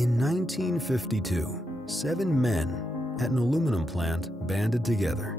In 1952, seven men at an aluminum plant banded together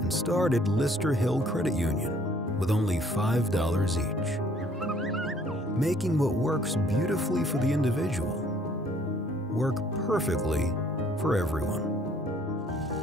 and started Listerhill Credit Union with only $5 each. Making what works beautifully for the individual work perfectly for everyone.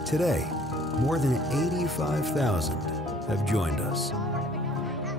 Today, more than 85,000 have joined us,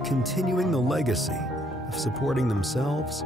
continuing the legacy of supporting themselves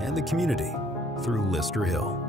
and the community through Listerhill.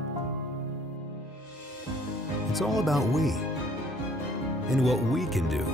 It's all about we and what we can do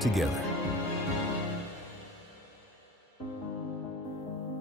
together.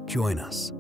Join us.